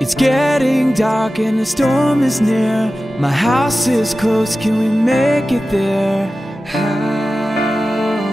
It's getting dark and the storm is near. My house is close, can we make it there? How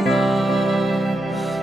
long?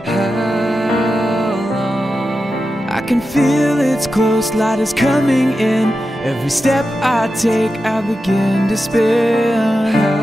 How long? I can feel it's close, light is coming in. Every step I take, I begin to spin. How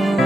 long?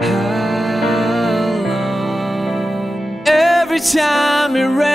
How long? Every time it rains,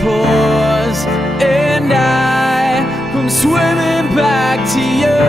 pours, and I come swimming back to you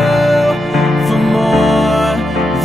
for more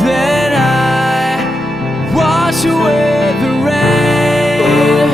than I wash away the rain.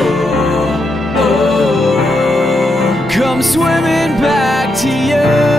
Come swimming back to you.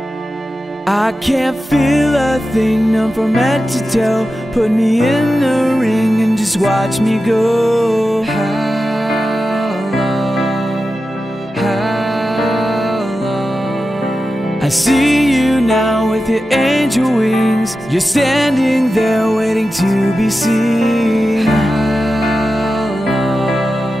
I can't feel a thing, none from head to toe. Put me in the ring and just watch me go. How long? How long? I see you now with your angel wings. You're standing there waiting to be seen. How long?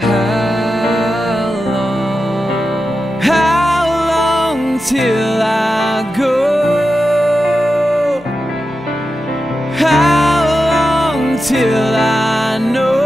How long? How long till I until I know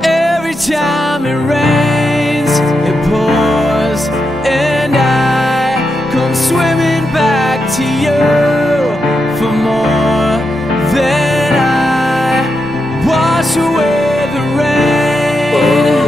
every time it rains, it pours, and I come swimming back to you for more than I wash away the rain.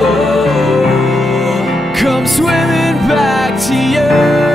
Oh, oh. Come swimming back to you.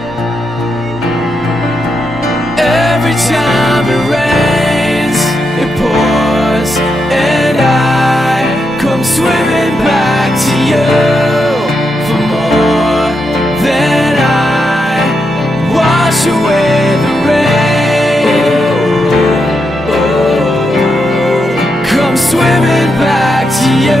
swimming back to you.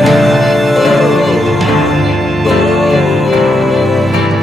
Oh,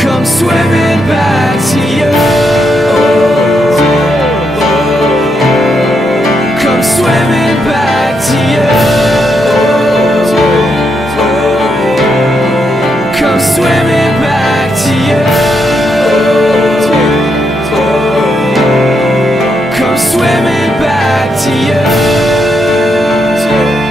come swimming back to you.